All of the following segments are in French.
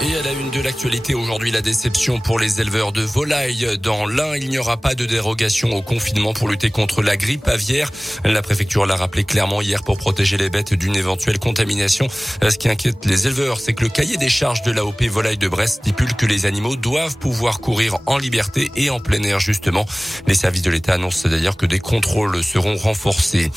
Et à la une de l'actualité aujourd'hui, la déception pour les éleveurs de volailles. Dans l'un, il n'y aura pas de dérogation au confinement pour lutter contre la grippe aviaire. La préfecture l'a rappelé clairement hier pour protéger les bêtes d'une éventuelle contamination. Ce qui inquiète les éleveurs, c'est que le cahier des charges de l'AOP Volaille de Brest stipule que les animaux doivent pouvoir courir en liberté et en plein air justement. Les services de l'État annoncent d'ailleurs que des contrôles seront renforcés.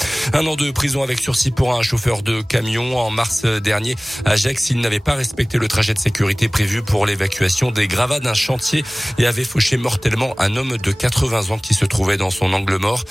Un an de prison avec sursis pour un chauffeur de camion en mars dernier à Gex. Il n'avait pas respecté le trajet de sécurité était prévu pour l'évacuation des gravats d'un chantier et avait fauché mortellement un homme de 80 ans qui se trouvait dans son angle mort.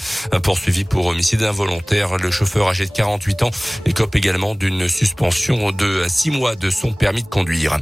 Poursuivi pour homicide involontaire, le chauffeur âgé de 48 ans écope également d'une suspension de 6 mois de son permis de conduire.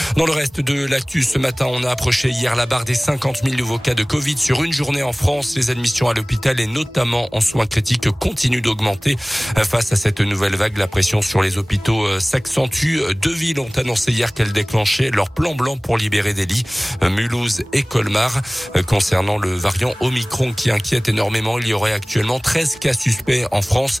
Dans le reste de l'actu, ce matin, on a approché hier la barre des 50 000 nouveaux cas de Covid sur une journée en France. Les admissions à l'hôpital et notamment en soins critiques continuent d'augmenter. Face à cette nouvelle vague, la pression sur les hôpitaux euh, s'accentue. Deux villes ont annoncé hier qu'elles déclenchent leur plan blanc pour libérer des lits, euh, Mulhouse et Colmar. Euh, concernant le variant Omicron qui inquiète énormément, il y aurait actuellement 13 cas suspects en France.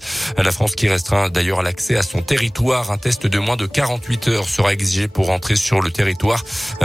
Euh, la France qui restreint d'ailleurs l'accès à son territoire. Un test de moins de 48 heures sera exigé pour entrer sur le territoire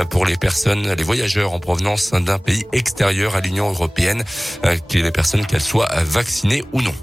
pour les personnes, les voyageurs en provenance d'un pays extérieur à l'Union européenne, les personnes qu'elles soient vaccinées ou non.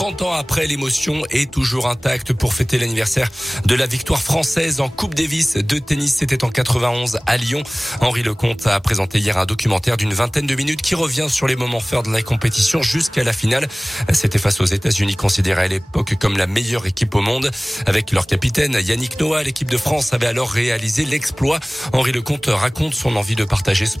30 ans après, l'émotion est toujours intacte pour fêter l'anniversaire de la victoire française en Coupe Davis de tennis. C'était en 91 à Lyon. Henri Lecomte a présenté hier un documentaire d'une vingtaine de minutes qui revient sur les moments forts de la compétition jusqu'à la finale. C'était face aux États-Unis considérés à l'époque comme la meilleure équipe au monde. Avec leur capitaine Yannick Noah, l'équipe de France avait alors réalisé l'exploit. Henri Lecomte raconte son envie de partager ce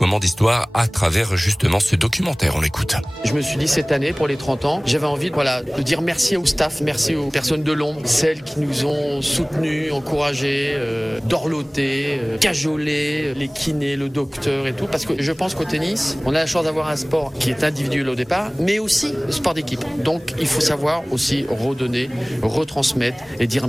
moment d'histoire à travers justement ce documentaire. On l'écoute. Je me suis dit cette année pour les 30 ans, j'avais envie voilà, dire merci au staff, merci aux personnes de l'ombre, celles qui nous ont soutenus, encouragés, euh, dorlotés, euh, cajolés, les kinés, le docteur et tout. Parce que je pense qu'au tennis, on a la chance d'avoir un sport qui est individuel au départ, mais aussi sport d'équipe. Donc il faut savoir aussi redonner, retransmettre et dire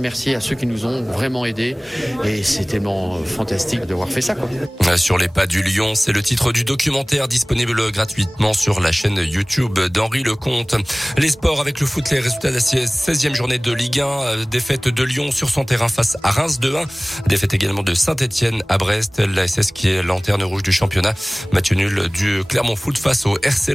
merci à ceux qui nous ont vraiment aidés. Et c'est tellement fantastique d'avoir fait ça. Quoi. Sur les pas du lion, c'est le titre du documentaire disponible gratuitement sur la chaîne YouTube d'Henri Lecomte. Les sports avec le foot, les résultats de la 16e journée de Ligue 1. Euh, défaite de Lyon sur son terrain face à Reims 2-1. Défaite également de Saint-Etienne à Brest. La SS qui est lanterne rouge du championnat. Match nul du Clermont Foot face au RC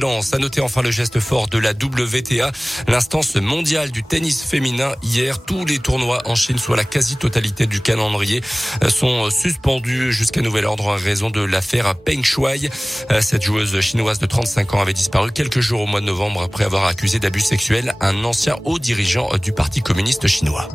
Lens. À noter enfin le geste fort de la WTA. L'instance mondiale du tennis féminin. Hier, tous les tournois en Chine, soit la quasi-totalité du calendrier, euh, sont suspendus jusqu'à nouvel ordre en raison de l'affaire Peng Shuai. Euh, cette joueuse chinoise de 35 ans avait disparu quelques jours au mois de novembre après avoir accusé d'abus sexuels un ancien haut dirigeant du Parti communiste chinois.